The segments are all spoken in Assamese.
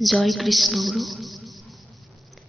জয় কৃষ্ণগুৰু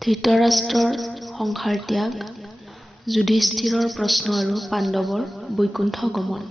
ধৃতৰাষ্ট্ৰৰ সংসাৰ ত্যাগ যুধিষ্ঠিৰৰ প্ৰশ্ন আৰু পাণ্ডৱৰ বৈকুণ্ঠ গমন।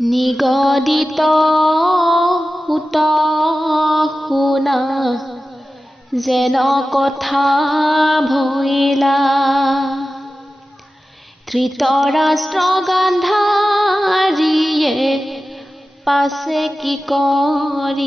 নিগদিত সুত শুনা যেন কথা ভৈলা ধৃতৰাষ্ট্ৰ গান্ধাৰীয়ে পাছে কি কৰিলা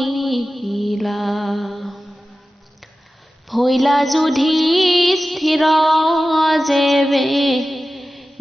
ভৈলা যুধিষ্ঠিৰ যেবে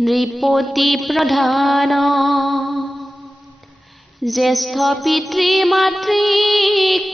নৃপতি প্ৰধান জ্যেষ্ঠ পিতৃ মাতৃ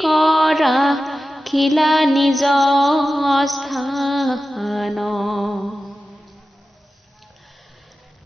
কৰা খিলা নিজ স্থান।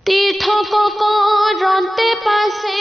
তীৰ্থক কৰন্তে পাছে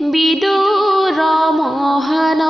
বিদুৰ মহান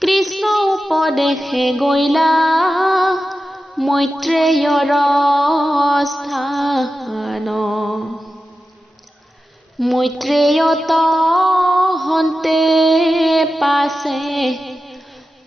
কৃষ্ণ উপদেশে গৈলা মৈত্ৰেয়ৰ স্থান। মৈত্ৰেয়ত হন্তে পাছে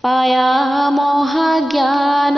পায়া মহাজ্ঞান।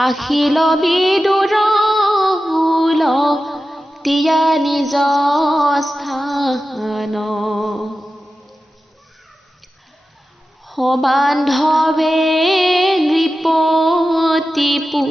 আহিল বিদুৰ তিয়া নিজ স্থান। সবান্ধৱে নৃপতিপু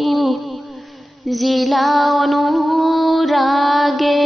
জিলা অনুৰাগে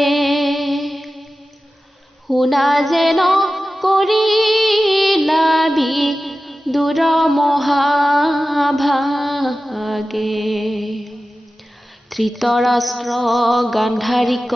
শুনা যেন কৰিলাবি দূৰ মহাভাগে ধৃতৰাষ্ট্ৰ গান্ধাৰিক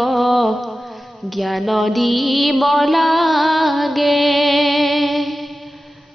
জ্ঞান দিব লাগে।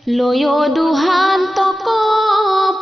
লৈও দুহান্তক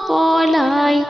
পলাই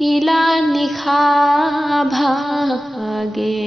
ইলা নিশা ভাগে।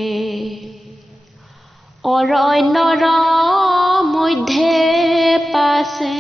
অৰণ্যৰ মধ্যে পাছে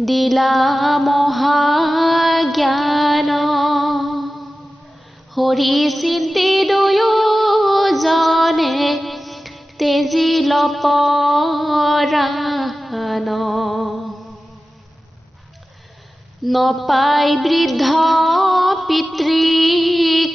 দিলা মহাজ্ঞান হৰি চিন্তি দুয়োজনে তেজিল পৰাণ নপাই বৃদ্ধ পিতৃ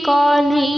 কৰ্ণী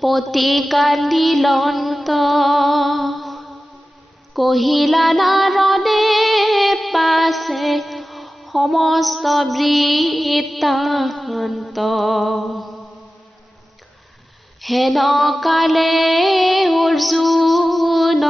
পতি কান্দিলন্ত কহিলা নাৰদে পাছে সমস্ত বৃত্তান্ত। হেন কালে অৰ্জুন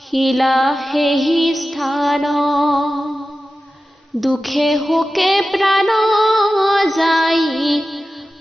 শিলা সেহি স্থান। দুখে শোকে প্ৰাণ যাই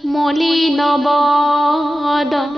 মলিন বদন।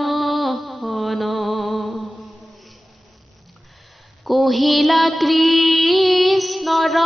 কহিলা কৃষ্ণৰ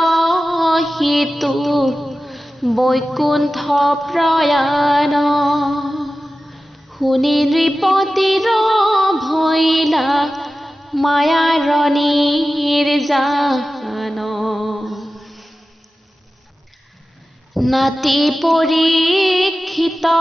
হিতু বৈকুণ্ঠ প্ৰয়াণ। শুনি নৃপতিৰ ভৈলা মায়াৰ নিৰ্জান নাতি পৰীক্ষিত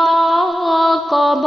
কব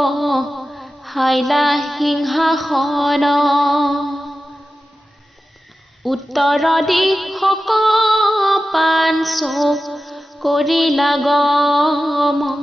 হাইলা সিংহাসন। উত্তৰ দিশক পাঞ্চ কৰিলা গমন।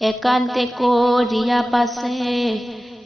একান্তে কৰিয়া পাছে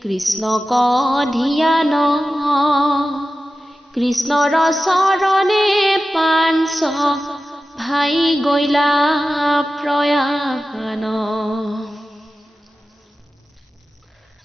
কৃষ্ণক ধ্যান কৃষ্ণৰ চৰণে পাঞ্চ ভাই গৈলা প্ৰয়াণ।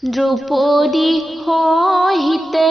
দ্ৰৌপদী সহিতে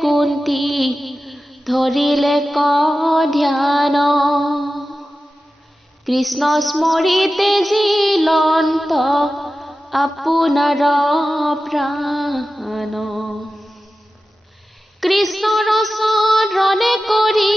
কুন্তি ধৰিলে ক ধ্যান? কৃষ্ণ স্মৰিতে জিলন্ত আপোনাৰ প্ৰাণ কৃষ্ণৰ চৰণে কৰি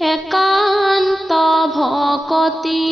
একান্ত ভকতি।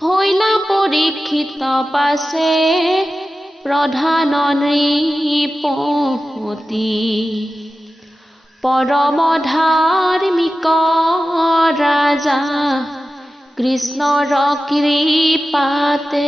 ভৈলা পৰীক্ষিত পাছে প্ৰধান নৃপতি। পৰম ধাৰ্মিক ৰাজা কৃষ্ণৰ কৃপাতে।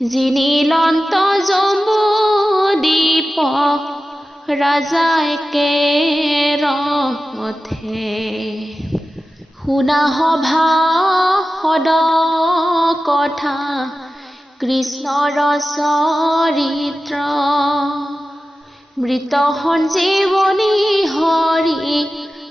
জিনিলন্ত জম্বু দ্বীপ ৰাজাই কেৰথে শুনা সভা সদ কথা কৃষ্ণৰ চৰিত্ৰ। মৃত সঞ্জীৱনী হৰি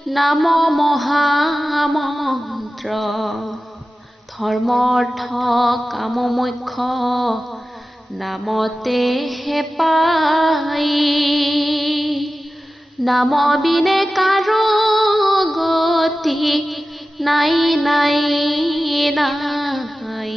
নাম মহামন্ত্ৰ। ধৰ্মৰ্থ কাম মোক্ষ নামতে হে পাই। নাম বিনে কাৰো গতি নাই নাই নাই।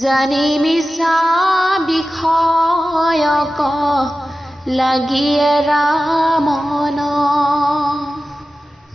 জানি মিছা বিষয়ক লাগিয়ে ৰামন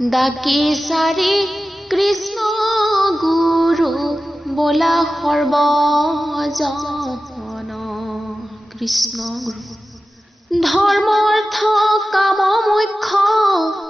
ডাকি চাৰি কৃষ্ণ গুৰু বোলা সৰ্বজন কৃষ্ণ গুৰু ধৰ্মৰ্থ কাম মুখ্য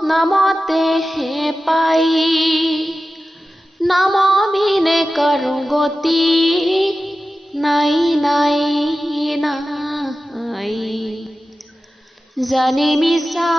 নামতে হে পাই। নাম বিনে কাৰো গতি নাই নাই নাই। জানি মিছা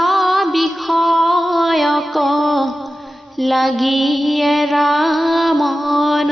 বিষয়ক লাগিয়ে ৰামন।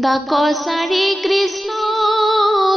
ডাকচাৰি কৃষ্ণ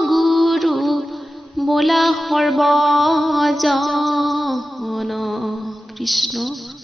গুৰু বোলা সৰ্বজন কৃষ্ণ।